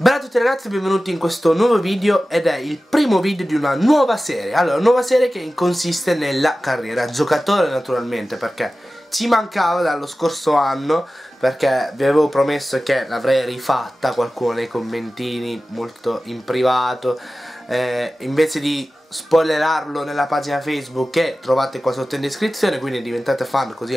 Bella a tutti ragazzi e benvenuti in questo nuovo video ed è il primo video di una nuova serie. Allora, nuova serie che consiste nella carriera giocatore naturalmente perché ci mancava dallo scorso anno perché vi avevo promesso che l'avrei rifatta qualcuno nei commentini molto in privato. Eh, invece di spoilerarlo nella pagina Facebook che trovate qua sotto in descrizione quindi diventate fan così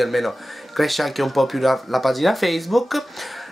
almeno cresce anche un po' più la, la pagina Facebook.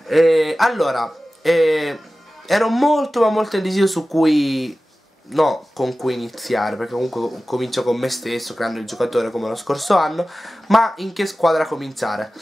Eh, allora eh, ero molto ma molto indeciso su cui no con cui iniziare perché comunque comincio con me stesso creando il giocatore come lo scorso anno ma in che squadra cominciare?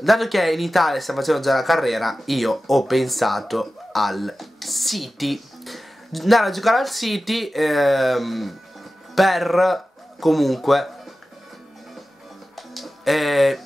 Dato che in Italia stiamo facendo già la carriera io ho pensato al City. Andare a giocare al City ehm, per comunque eh,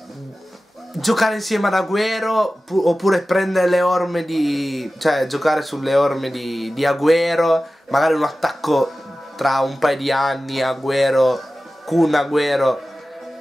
giocare insieme ad Agüero oppure prendere le orme di cioè giocare sulle orme di, di Agüero magari un attacco tra un paio di anni Agüero Kun Agüero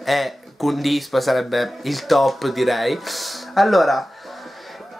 e Kundispa sarebbe il top direi. Allora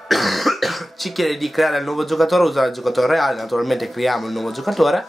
ci chiede di creare il nuovo giocatore usare il giocatore reale naturalmente creiamo il nuovo giocatore.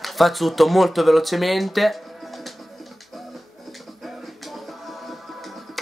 Faccio tutto molto velocemente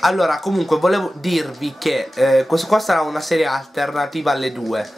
Allora, comunque, volevo dirvi che eh, questo qua sarà una serie alternativa alle due.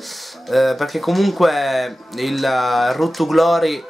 Eh, perché comunque il uh, Root to Glory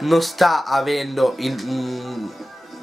non sta avendo il, mm,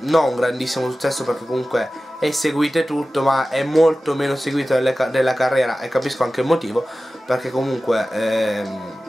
non un grandissimo successo perché comunque è seguito tutto ma è molto meno seguito delle, della carriera e capisco anche il motivo perché comunque ehm,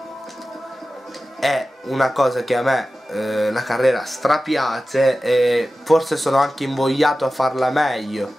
è una cosa che a me eh, la carriera strapiace e forse sono anche invogliato a farla meglio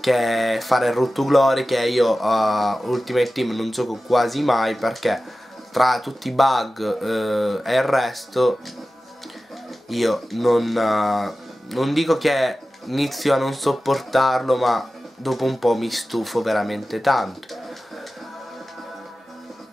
che fare Root to Glory che io a uh, Ultimate Team non gioco quasi mai perché tra tutti i bug uh, e il resto io non, uh, non dico che inizio a non sopportarlo ma dopo un po' mi stufo veramente tanto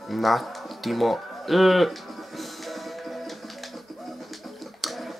un attimo uh.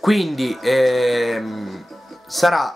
Quindi ehm, sarà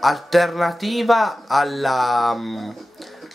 alternativa alla, mm,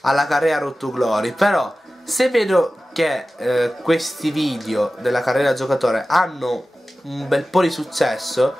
alla carriera Road to Glory. Però se vedo che eh, questi video della carriera giocatore hanno un bel po' di successo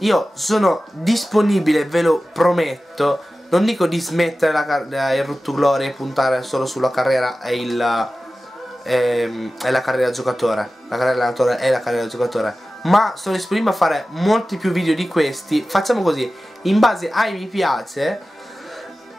io sono disponibile ve lo prometto. Non dico di smettere la, il Road to Glory e puntare solo sulla carriera e, il, ehm, e la carriera giocatore. La carriera allenatore e la carriera giocatore ma sono disponibile a fare molti più video di questi. Facciamo così. In base ai mi piace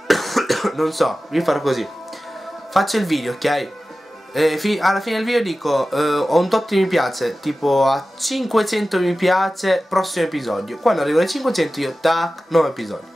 non so vi farò così. Faccio il video ok? Eh, fi alla fine del video dico eh, ho un tot di mi piace tipo a 500 mi piace prossimo episodio. Quando arrivo ai 500 io tac nuovo episodio.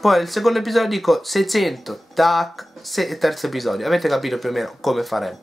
Poi il secondo episodio dico 600 tac se terzo episodio. Avete capito più o meno come faremo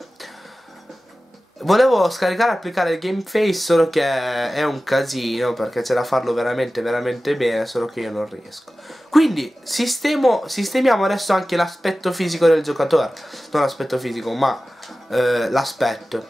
Volevo scaricare e applicare il Game Face solo che è un casino perché c'è da farlo veramente veramente bene solo che io non riesco. Quindi sistemo, sistemiamo adesso anche l'aspetto fisico del giocatore, non l'aspetto fisico ma eh, l'aspetto.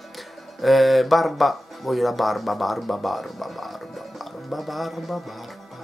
Eh, barba, voglio la barba, barba, barba, barba, barba, barba, barba.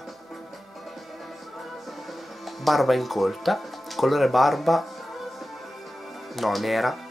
Barba incolta, colore barba, no nera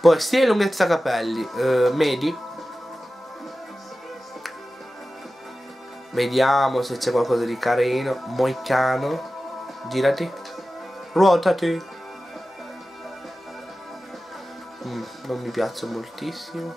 poi stile lunghezza capelli, eh, medi. Vediamo se c'è qualcosa di carino. Moicano. Girati. Ruotati. Mm, non mi piace moltissimo.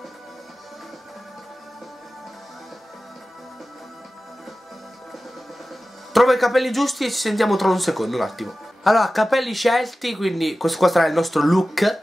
Trova i capelli giusti e ci sentiamo tra un secondo, un attimo. Allora, capelli scelti, quindi questo qua sarà il nostro look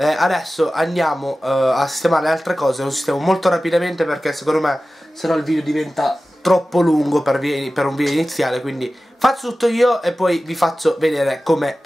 eh, adesso andiamo uh, a sistemare altre cose lo sistemo molto rapidamente perché secondo me se no il video diventa troppo lungo per, per, un video iniziale quindi faccio tutto io e poi vi faccio vedere come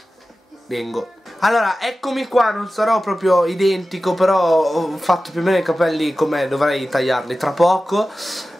vengo. Allora eccomi qua non sarò proprio identico però ho fatto più o meno i capelli come dovrei tagliarli tra poco.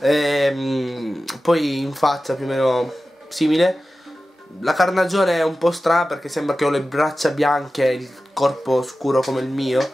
Ehm, poi in faccia più o meno simile la carnagione è un po' strana perché sembra che ho le braccia bianche il corpo scuro come il mio.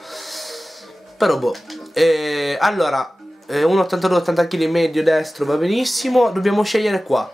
Però boh. E, allora eh, 1,82-80 kg medio destro va benissimo. Dobbiamo scegliere qua.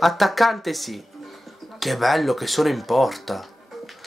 Attaccante sì. Che bello che sono in porta.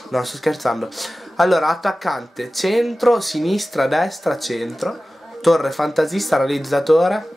No sto scherzando. Allora, attaccante, centro, sinistra, destra, centro. Torre, fantasista, realizzatore.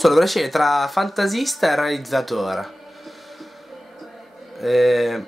Non so, dovrei scegliere tra fantasista e realizzatore. Eh,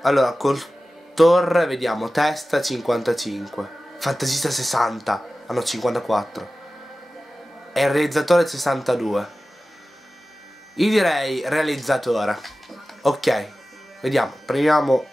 allora, col torre, vediamo, testa 55. Fantasista 60. Hanno 54. E il realizzatore 62. Io direi realizzatore. Ok, vediamo. Prendiamo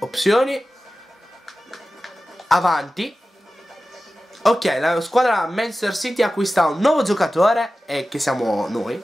opzioni. Avanti. Ok, la squadra Manchester City acquista un nuovo giocatore, e che siamo noi.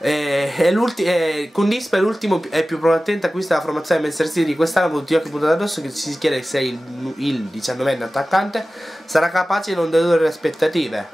E, e con Dispa è l'ultimo e più probabilmente acquista la formazione Manchester City di quest'anno con tutti gli occhi puntati addosso che ci si chiede se il, il 19enne attaccante sarà capace di non deludere le aspettative.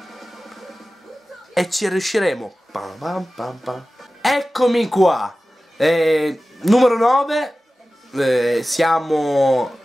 E ci riusciremo. Pam, pam, pam, pam. Eccomi qua. Eh, numero 9. Eh, siamo.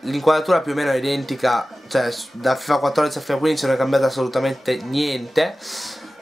L'inquadratura più o meno è identica. Cioè, da FIFA 14 a FIFA 15 non è cambiato assolutamente niente.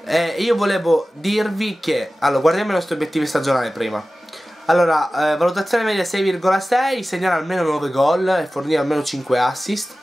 Eh, io volevo dirvi che. Allora, guardiamo i nostri obiettivi stagionali prima. Allora, eh, valutazione media 6,6, segnare almeno 9 gol e fornire almeno 5 assist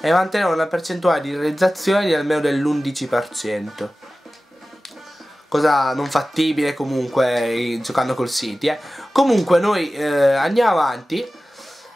e mantenere una percentuale di realizzazione di almeno dell'11% cosa non fattibile comunque giocando col City eh. comunque noi eh, andiamo avanti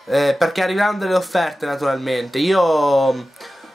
eh, perché arriveranno delle offerte naturalmente io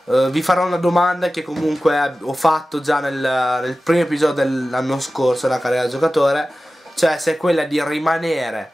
eh, vi farò una domanda che comunque ho fatto già nel, nel primo episodio dell'anno scorso della carriera giocatore cioè se è quella di rimanere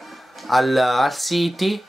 al, al City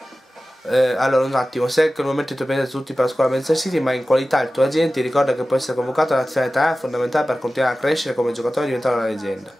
eh, allora un attimo, se al momento i tuoi piedi tutti per la scuola Manchester City, ma in qualità il tuo agente ricorda che può essere convocato alla nazionale italiana è fondamentale per continuare a crescere come giocatore e diventare una leggenda.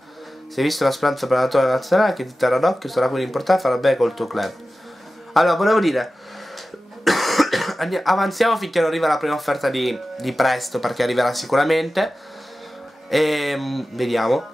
Se hai visto una speranza per la tua nazionale che ti terrà d'occhio, sarà quindi importante farlo bene col tuo club. Allora, volevo dire, avanziamo finché non arriva la prima offerta di, di presto, perché arriverà sicuramente. E ehm, vediamo.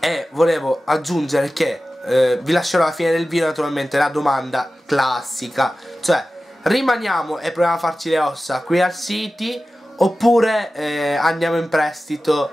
E volevo aggiungere che eh, vi lascerò alla fine del video naturalmente la domanda classica cioè rimaniamo e proviamo a farci le ossa qui al City oppure eh, andiamo in prestito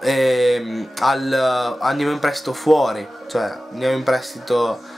eh, al, andiamo in prestito fuori cioè andiamo in prestito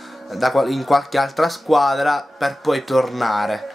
in qualche altra squadra per poi tornare.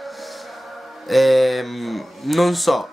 Ehm, non so.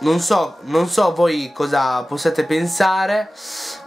Non so, non so voi cosa possiate pensare.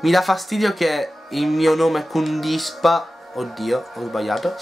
Mi dà fastidio che il mio nome Kundispa, oddio, ho sbagliato,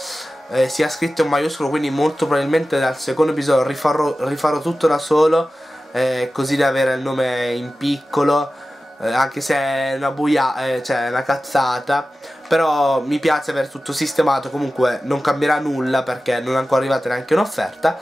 eh, sia scritto in maiuscolo, quindi molto probabilmente dal secondo episodio rifarò, rifarò tutto da solo, eh, così da avere il nome in piccolo, eh, anche se è una buia, eh, cioè una cazzata, però mi piace avere tutto sistemato, comunque non cambierà nulla perché non è ancora arrivata neanche un'offerta.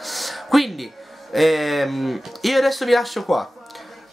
Quindi Ehm, io adesso vi lascio qua.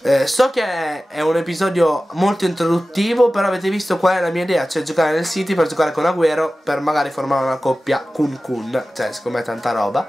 Eh, so che è un episodio molto introduttivo, però avete visto qual è la mia idea, cioè giocare nel City per giocare con Agüero per magari formare una coppia Kun-Kun, cioè secondo me è tanta roba.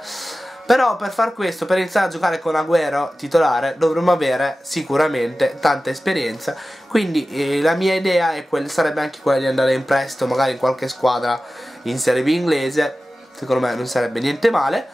Però per far questo, per iniziare a giocare con Agüero titolare, dovremmo avere sicuramente tanta esperienza. Quindi eh, la mia idea è quella, sarebbe anche quella di andare in prestito, magari in qualche squadra in Serie B inglese. Secondo me non sarebbe niente male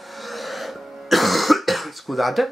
scusate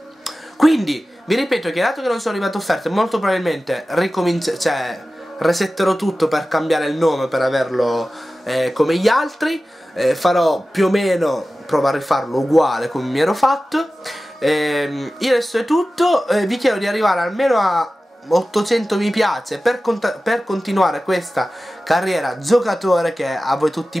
quindi vi ripeto che dato che non sono arrivate offerte molto probabilmente ricomincio cioè resetterò tutto per cambiare il nome per averlo eh, come gli altri eh, farò più o meno provare a rifarlo uguale come mi ero fatto. Eh, io adesso è tutto eh, vi chiedo di arrivare almeno a 800 mi piace per, per, continuare questa carriera giocatore che a voi tutti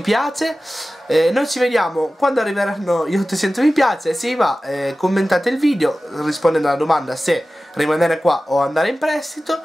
piace. Eh, noi ci vediamo quando arriveranno gli 800 mi piace se va eh, commentate il video rispondendo alla domanda se rimanere qua o andare in prestito.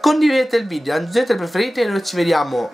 Condividete il video aggiungete il preferito e noi ci vediamo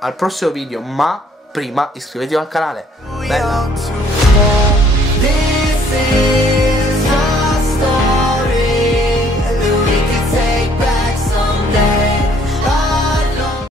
al prossimo video ma prima iscrivetevi al canale Bella.